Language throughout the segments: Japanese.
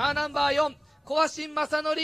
カーナンバー4小橋正則。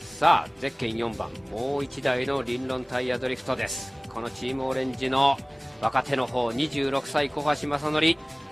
さあゼッケン4番もう1台のリンロンタイヤドリフトです。このチームオレンジの若手の方26歳小橋正則。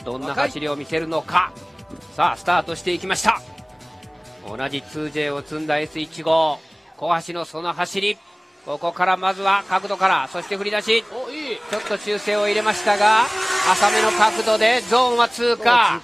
どんな走りを見せるのか。さあスタートしていきました。同じ 2J を積んだ S15 小橋のその走り。ここからまずは角度からそして振り出し。ちょっと修正を入れましたが浅めの角度でゾーンは通過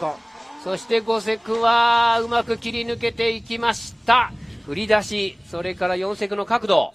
そして五セクはうまく切り抜けていきました。振り出しそれから4セクの角度。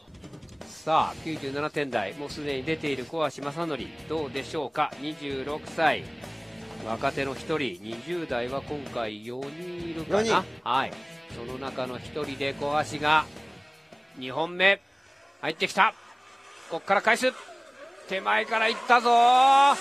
さあ97点台。もうすでに出ている小橋正則。どうでしょうか？26歳。若手の1人。20代は今回4人いるか4な人。はい。その中の1人で小橋が2本目。入ってきた。こっから返す。手前から行ったぞ。1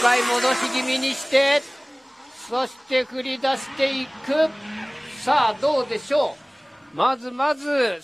回戻し気味にしてそして振り出していく。さあどうでしょう？まずまず